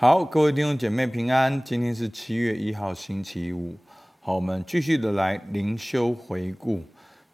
好，各位弟兄姐妹平安。今天是七月一号星期五。好，我们继续的来灵修回顾。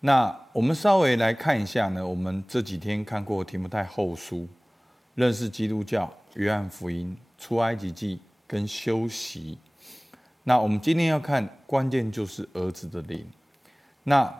那我们稍微来看一下呢，我们这几天看过提摩太后书、认识基督教、约翰福音、出埃及记跟休息。那我们今天要看关键就是儿子的灵。那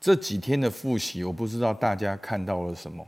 这几天的复习，我不知道大家看到了什么。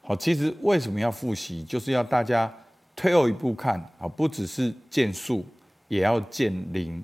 好，其实为什么要复习，就是要大家。退后一步看啊，不只是见树，也要见灵。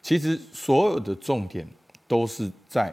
其实所有的重点都是在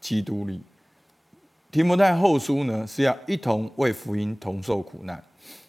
基督里。提摩太后书呢，是要一同为福音同受苦难。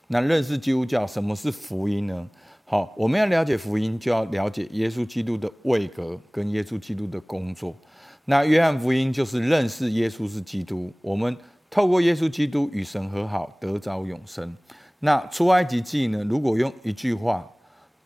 那认识基督教，什么是福音呢？好，我们要了解福音，就要了解耶稣基督的位格跟耶稣基督的工作。那约翰福音就是认识耶稣是基督，我们透过耶稣基督与神和好，得着永生。那出埃及记呢？如果用一句话，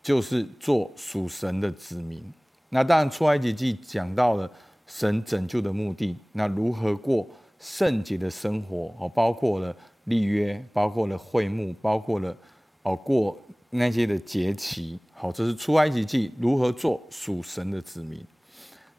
就是做属神的子民。那当然，出埃及记讲到了神拯救的目的。那如何过圣洁的生活？哦，包括了立约，包括了会幕，包括了哦过那些的节期。好，这是出埃及记如何做属神的子民。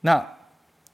那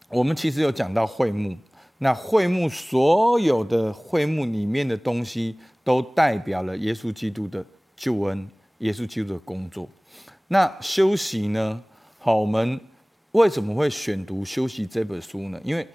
我们其实有讲到会幕。那会幕所有的会幕里面的东西，都代表了耶稣基督的救恩，耶稣基督的工作。那休息呢？好，我们为什么会选读休息这本书呢？因为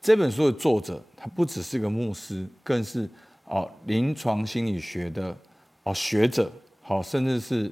这本书的作者他不只是个牧师，更是哦临床心理学的哦学者，好，甚至是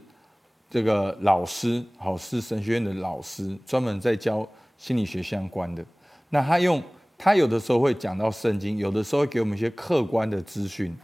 这个老师，好，是神学院的老师，专门在教心理学相关的。那他用。他有的时候会讲到圣经，有的时候会给我们一些客观的资讯。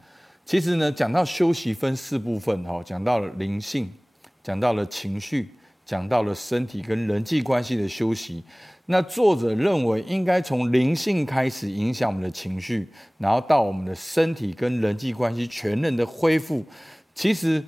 其实呢，讲到休息分四部分哈，讲到了灵性，讲到了情绪，讲到了身体跟人际关系的休息。那作者认为应该从灵性开始影响我们的情绪，然后到我们的身体跟人际关系全人的恢复。其实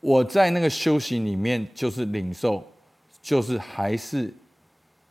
我在那个休息里面就是领受，就是还是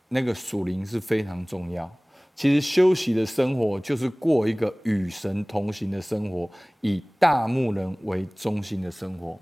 那个属灵是非常重要。其实休息的生活就是过一个与神同行的生活，以大牧人为中心的生活。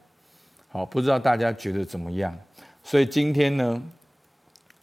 好，不知道大家觉得怎么样？所以今天呢，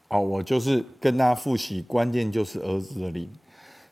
哦，我就是跟大家复习，关键就是儿子的灵。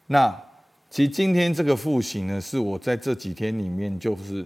那其实今天这个复习呢，是我在这几天里面就是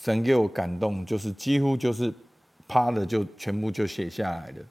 神给我感动，就是几乎就是啪的就全部就写下来的。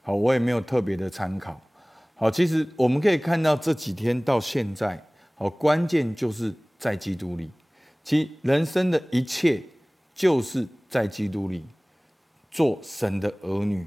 好，我也没有特别的参考。好，其实我们可以看到这几天到现在，好，关键就是在基督里。其人生的一切就是在基督里做神的儿女。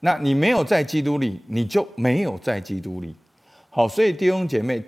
那你没有在基督里，你就没有在基督里。好，所以弟兄姐妹，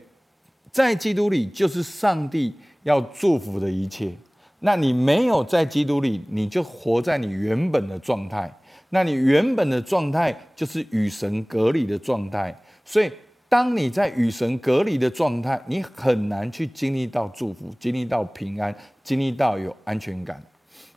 在基督里就是上帝要祝福的一切。那你没有在基督里，你就活在你原本的状态。那你原本的状态就是与神隔离的状态。所以，当你在与神隔离的状态，你很难去经历到祝福，经历到平安，经历到有安全感。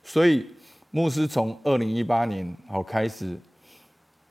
所以，牧师从二零一八年好开始，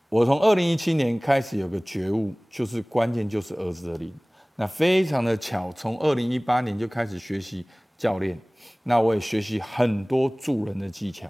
我从二零一七年开始有个觉悟，就是关键就是儿子的灵。那非常的巧，从二零一八年就开始学习教练，那我也学习很多助人的技巧。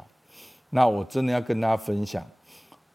那我真的要跟大家分享。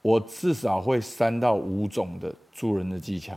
我至少会三到五种的助人的技巧，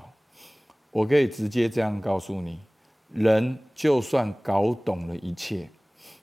我可以直接这样告诉你：人就算搞懂了一切，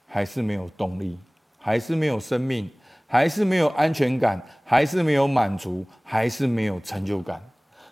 还是没有动力，还是没有生命，还是没有安全感，还是没有满足，还是没有成就感。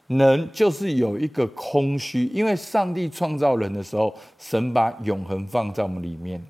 人就是有一个空虚，因为上帝创造人的时候，神把永恒放在我们里面，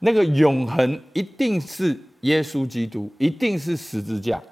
那个永恒一定是耶稣基督，一定是十字架。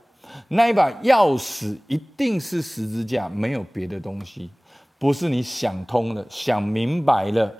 那一把钥匙一定是十字架，没有别的东西，不是你想通了、想明白了，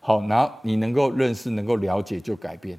好，然后你能够认识、能够了解就改变。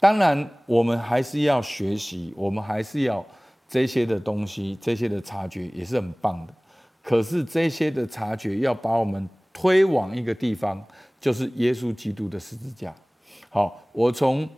当然，我们还是要学习，我们还是要这些的东西、这些的察觉也是很棒的。可是这些的察觉要把我们推往一个地方，就是耶稣基督的十字架。好，我从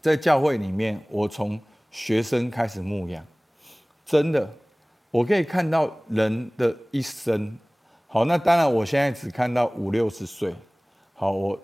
在教会里面，我从学生开始牧养。真的，我可以看到人的一生。好，那当然，我现在只看到五六十岁。好，我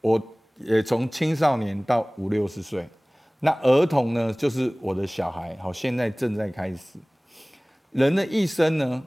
我也从青少年到五六十岁。那儿童呢，就是我的小孩。好，现在正在开始。人的一生呢，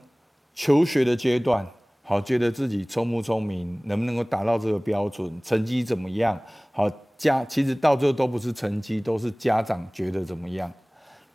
求学的阶段，好，觉得自己聪不聪明，能不能够达到这个标准，成绩怎么样？好，家其实到最后都不是成绩，都是家长觉得怎么样。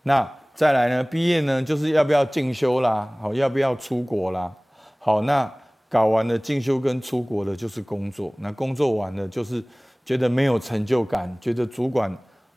那再来呢，毕业呢，就是要不要进修啦？好，要不要出国啦？好，那搞完了进修跟出国的，就是工作。那工作完了，就是觉得没有成就感，觉得主管。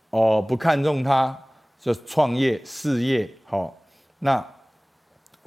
哦，不看重他，就创业事业好。那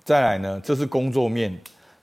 再来呢？这是工作面。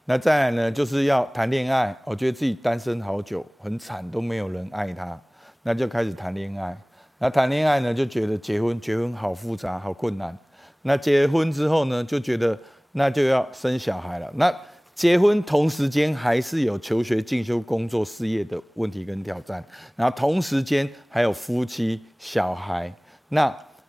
那再来呢？就是要谈恋爱。我觉得自己单身好久，很惨，都没有人爱他，那就开始谈恋爱。那谈恋爱呢，就觉得结婚，结婚好复杂，好困难。那结婚之后呢，就觉得那就要生小孩了。那结婚同时间还是有求学、进修、工作、事业的问题跟挑战，然后同时间还有夫妻、小孩。那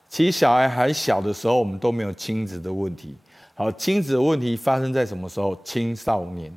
其实小孩还小的时候，我们都没有亲子的问题。好，亲子的问题发生在什么时候？青少年，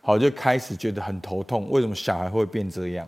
好，就开始觉得很头痛。为什么小孩会变这样？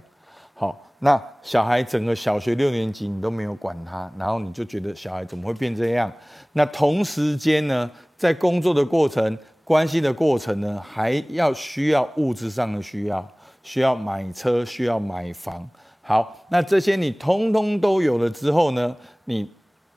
好，那小孩整个小学六年级你都没有管他，然后你就觉得小孩怎么会变这样？那同时间呢，在工作的过程。关系的过程呢，还要需要物质上的需要，需要买车，需要买房。好，那这些你通通都有了之后呢，你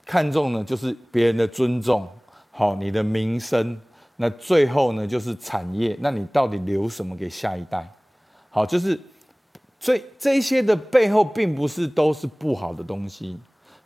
看重呢就是别人的尊重，好，你的名声，那最后呢就是产业。那你到底留什么给下一代？好，就是所以这些的背后并不是都是不好的东西，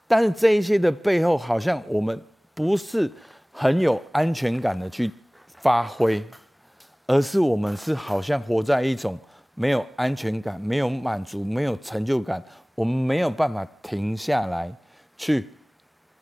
但是这一些的背后好像我们不是很有安全感的去。发挥，而是我们是好像活在一种没有安全感、没有满足、没有成就感，我们没有办法停下来去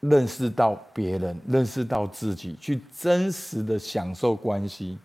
认识到别人、认识到自己，去真实的享受关系，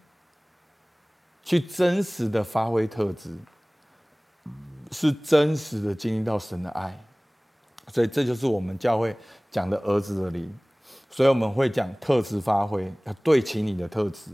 去真实的发挥特质，是真实的经历到神的爱。所以这就是我们教会讲的儿子的灵。所以我们会讲特质发挥，要对齐你的特质。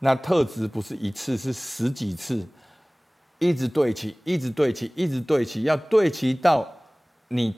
那特质不是一次，是十几次，一直对齐，一直对齐，一直对齐，要对齐到你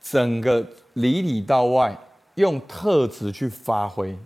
整个里里到外，用特质去发挥。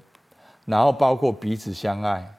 然后包括彼此相爱，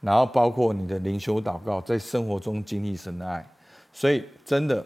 然后包括你的灵修祷告，在生活中经历神的爱。所以真的，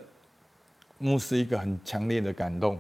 牧师一个很强烈的感动。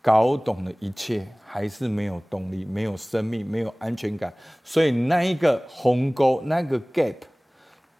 搞懂了一切，还是没有动力，没有生命，没有安全感。所以那一个鸿沟，那个 gap，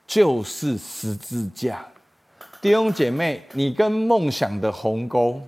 就是十字架。弟兄姐妹，你跟梦想的鸿沟，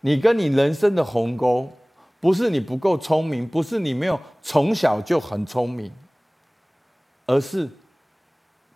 你跟你人生的鸿沟，不是你不够聪明，不是你没有从小就很聪明，而是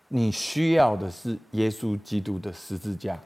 你需要的是耶稣基督的十字架，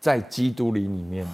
在基督里里面。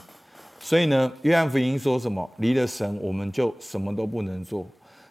所以呢，约翰福音说什么？离了神，我们就什么都不能做。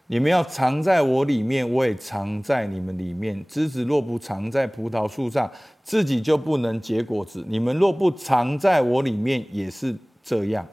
你们要藏在我里面，我也藏在你们里面。枝子若不藏在葡萄树上，自己就不能结果子。你们若不藏在我里面，也是这样。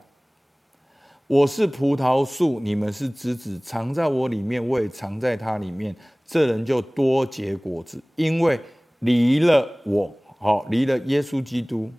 我是葡萄树，你们是枝子，藏在我里面，我也藏在他里面。这人就多结果子，因为离了我，好，离了耶稣基督。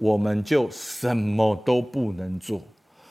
我们就什么都不能做，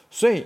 所以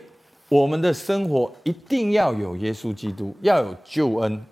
我们的生活一定要有耶稣基督，要有救恩，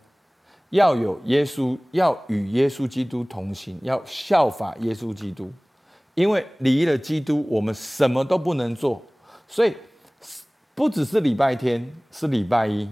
要有耶稣，要与耶稣基督同行，要效法耶稣基督。因为离了基督，我们什么都不能做。所以不只是礼拜天，是礼拜一，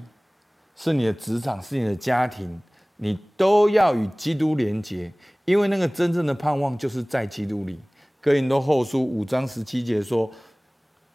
是你的职场，是你的家庭，你都要与基督连结，因为那个真正的盼望就是在基督里。哥林多后书五章十七节说：“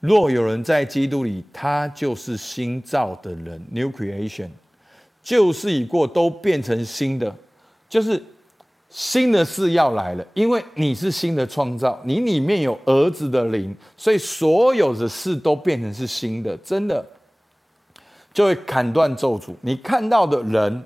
若有人在基督里，他就是新造的人 （New Creation），旧事已过，都变成新的。就是新的事要来了，因为你是新的创造，你里面有儿子的灵，所以所有的事都变成是新的。真的，就会砍断咒诅。你看到的人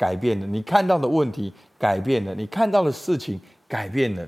改变了，你看到的问题改变了，你看到的事情改变了。”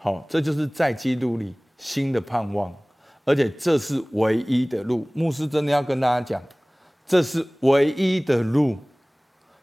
好，这就是在基督里新的盼望，而且这是唯一的路。牧师真的要跟大家讲，这是唯一的路，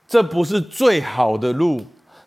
这不是最好的路，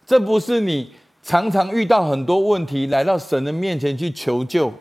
这不是你常常遇到很多问题来到神的面前去求救，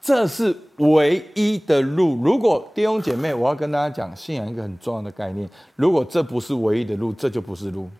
这是唯一的路。如果弟兄姐妹，我要跟大家讲信仰一个很重要的概念：如果这不是唯一的路，这就不是路。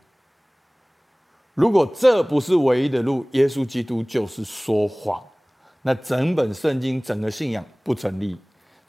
如果这不是唯一的路，耶稣基督就是说谎，那整本圣经、整个信仰不成立，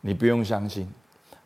你不用相信。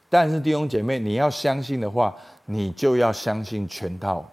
但是弟兄姐妹，你要相信的话，你就要相信全套，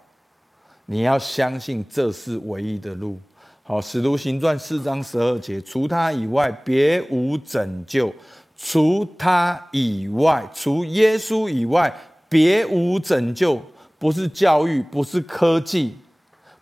你要相信这是唯一的路。好，使徒行传四章十二节，除他以外别无拯救，除他以外，除耶稣以外别无拯救，不是教育，不是科技，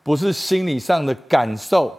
不是心理上的感受，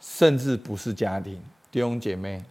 甚至不是家庭。弟兄姐妹，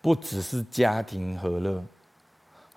不只是家庭和乐。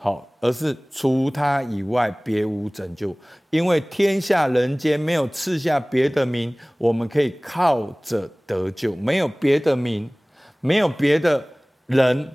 好，而是除他以外别无拯救，因为天下人间没有赐下别的名，我们可以靠着得救。没有别的名，没有别的人、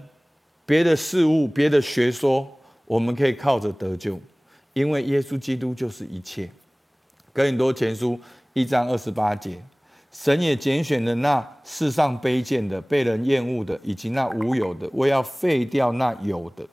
别的事物、别的学说，我们可以靠着得救，因为耶稣基督就是一切。哥林多前书一章二十八节，神也拣选了那世上卑贱的、被人厌恶的，以及那无有的，为要废掉那有的。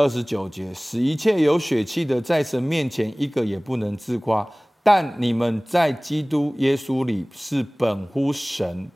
二十九节，使一切有血气的在神面前一个也不能自夸，但你们在基督耶稣里是本乎神，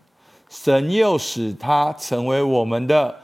神又使他成为我们的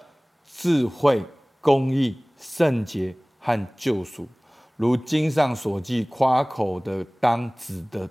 智慧、公义、圣洁和救赎。如经上所记，夸口的当指的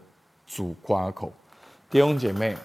主夸口。弟兄姐妹，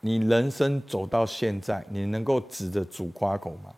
你人生走到现在，你能够指着主夸口吗？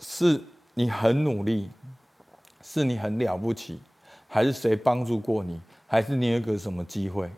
是。你很努力，是你很了不起，还是谁帮助过你？还是你有一个什么机会？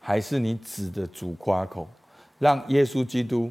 还是你指着主夸口，让耶稣基督，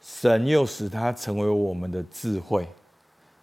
神又使他成为我们的智慧。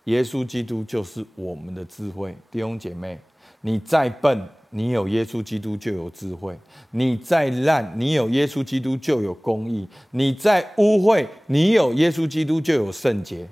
耶稣基督就是我们的智慧。弟兄姐妹，你再笨，你有耶稣基督就有智慧；你再烂，你有耶稣基督就有公义；你再污秽，你有耶稣基督就有圣洁。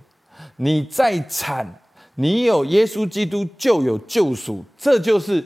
你再惨，你有耶稣基督就有救赎，这就是，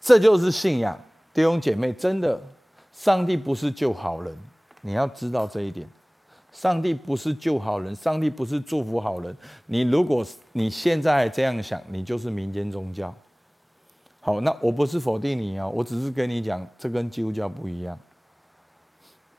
这就是信仰。弟兄姐妹，真的，上帝不是救好人，你要知道这一点。上帝不是救好人，上帝不是祝福好人。你如果你现在这样想，你就是民间宗教。好，那我不是否定你啊，我只是跟你讲，这跟基督教不一样。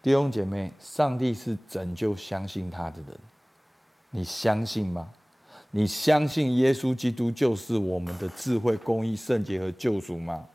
弟兄姐妹，上帝是拯救相信他的人。你相信吗？你相信耶稣基督就是我们的智慧、公义、圣洁和救赎吗？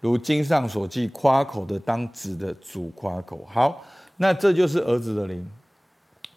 如经上所记，夸口的当指的主夸口。好，那这就是儿子的灵。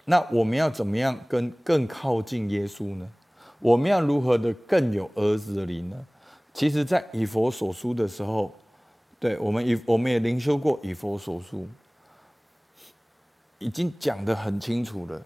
那我们要怎么样跟更靠近耶稣呢？我们要如何的更有儿子的灵呢？其实，在以弗所书的时候，对我们以我们也灵修过以弗所书，已经讲得很清楚了。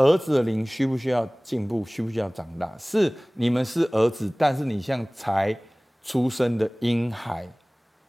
儿子的灵需不需要进步？需不需要长大？是你们是儿子，但是你像才出生的婴孩，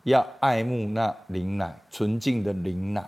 要爱慕那灵奶，纯净的灵奶。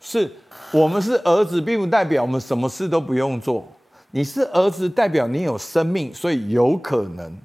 是我们是儿子，并不代表我们什么事都不用做。你是儿子，代表你有生命，所以有可能。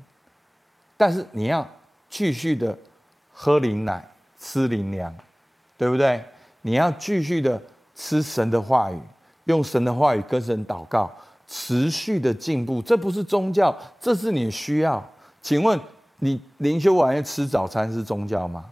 但是你要继续的喝灵奶，吃灵粮，对不对？你要继续的吃神的话语。用神的话语跟神祷告，持续的进步，这不是宗教，这是你需要。请问你灵修完要吃早餐是宗教吗？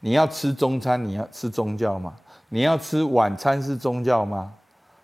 你要吃中餐，你要吃宗教吗？你要吃晚餐是宗教吗？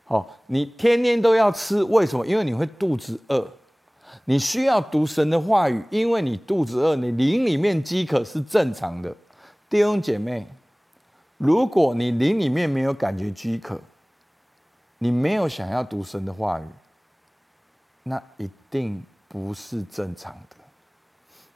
好，你天天都要吃，为什么？因为你会肚子饿。你需要读神的话语，因为你肚子饿，你灵里面饥渴是正常的。弟兄姐妹，如果你灵里面没有感觉饥渴，你没有想要读神的话语，那一定不是正常的，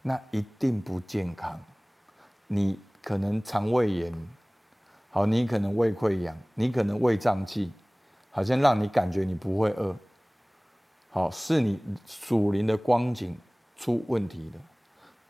那一定不健康。你可能肠胃炎，好，你可能胃溃疡，你可能胃胀气，好像让你感觉你不会饿。好，是你属灵的光景出问题的。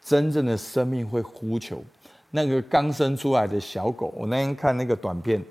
真正的生命会呼求，那个刚生出来的小狗，我那天看那个短片。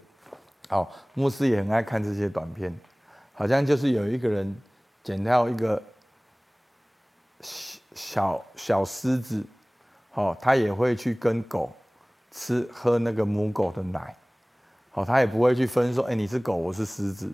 好，牧师也很爱看这些短片，好像就是有一个人捡到一个小小狮子，好，他也会去跟狗吃喝那个母狗的奶，好，他也不会去分说，哎，你是狗，我是狮子，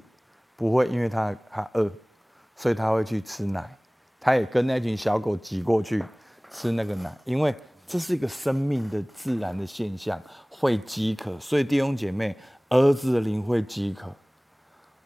不会因为他他饿，所以他会去吃奶，他也跟那群小狗挤过去吃那个奶，因为这是一个生命的自然的现象，会饥渴，所以弟兄姐妹，儿子的灵会饥渴，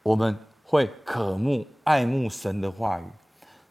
我们会渴慕爱慕神的话语，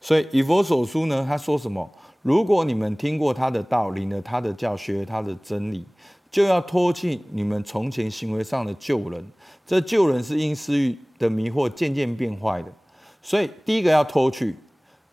所以以弗所书呢，他说什么？如果你们听过他的道，领了他的教，学他的真理。就要脱去你们从前行为上的旧人，这旧人是因私欲的迷惑渐渐变坏的，所以第一个要脱去，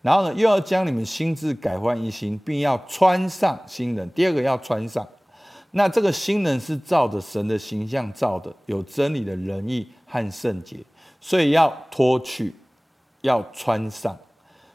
然后呢，又要将你们心智改换一新，并要穿上新人。第二个要穿上，那这个新人是照着神的形象造的，有真理的仁义和圣洁，所以要脱去，要穿上。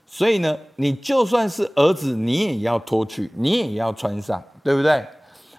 所以呢，你就算是儿子，你也要脱去，你也要穿上，对不对？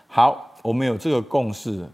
好。我们有这个共识，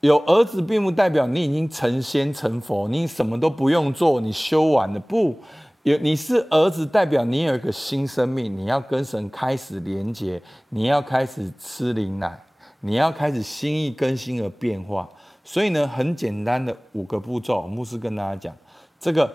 有儿子并不代表你已经成仙成佛，你什么都不用做，你修完了。不，有你是儿子，代表你有一个新生命，你要跟神开始连接，你要开始吃灵奶，你要开始心意更新而变化。所以呢，很简单的五个步骤，牧师跟大家讲，这个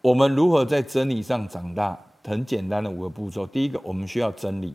我们如何在真理上长大，很简单的五个步骤。第一个，我们需要真理，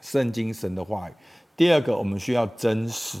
圣经神的话语。第二个，我们需要真实，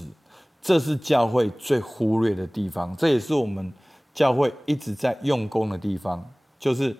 这是教会最忽略的地方，这也是我们教会一直在用功的地方，就是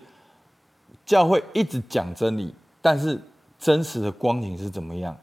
教会一直讲真理，但是真实的光景是怎么样？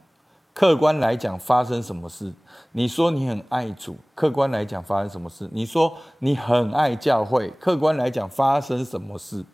客观来讲，发生什么事？你说你很爱主，客观来讲发生什么事？你说你很爱教会，客观来讲发生什么事？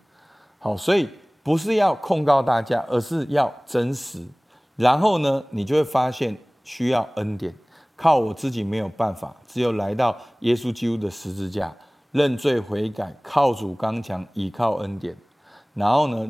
好，所以不是要控告大家，而是要真实，然后呢，你就会发现。需要恩典，靠我自己没有办法，只有来到耶稣基督的十字架，认罪悔改，靠主刚强，倚靠恩典。然后呢，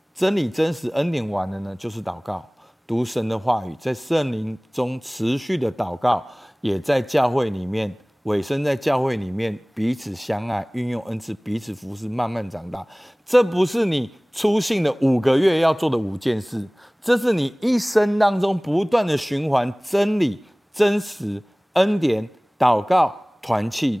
真理真实恩典完了呢，就是祷告，读神的话语，在圣灵中持续的祷告，也在教会里面委身在教会里面彼此相爱，运用恩赐彼此服侍，慢慢长大。这不是你初信的五个月要做的五件事。这是你一生当中不断的循环，真理、真实、恩典、祷告、团契，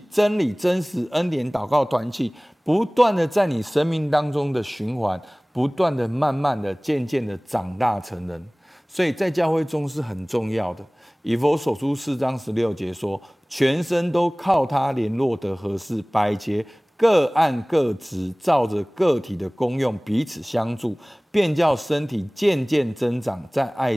真理、真实、恩典、祷告、团契，不断的在你生命当中的循环，不断的、慢慢的、渐渐的长大成人。所以在教会中是很重要的。以弗所书四章十六节说：“全身都靠他联络得合适，百节各按各职，照着个体的功用彼此相助。”便叫身体渐渐增长，在爱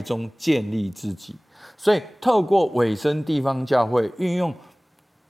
中建立自己。所以，透过委身地方教会，运用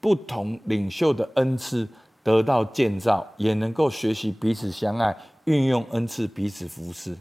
不同领袖的恩赐，得到建造，也能够学习彼此相爱，运用恩赐彼此服侍。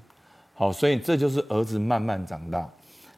好，所以这就是儿子慢慢长大。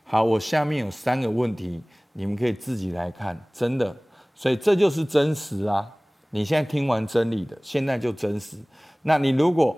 好，我下面有三个问题，你们可以自己来看，真的。所以这就是真实啊！你现在听完真理的，现在就真实。那你如果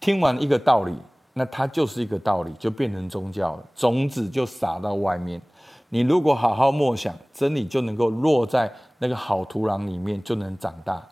听完一个道理，那它就是一个道理，就变成宗教了，种子就撒到外面。你如果好好默想，真理就能够落在那个好土壤里面，就能长大，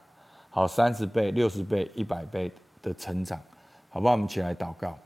好三十倍、六十倍、一百倍的成长，好不好？我们起来祷告，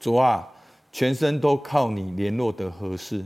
主啊，全身都靠你联络得合适，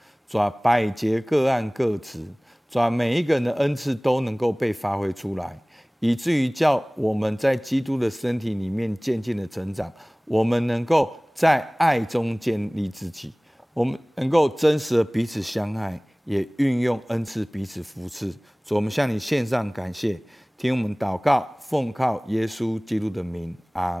主啊，百节各按各职，主啊，每一个人的恩赐都能够被发挥出来，以至于叫我们在基督的身体里面渐渐的成长。我们能够在爱中建立自己，我们能够真实的彼此相爱，也运用恩赐彼此扶持。主，我们向你献上感谢，听我们祷告，奉靠耶稣基督的名，阿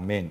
门。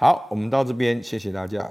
好，我们到这边，谢谢大家。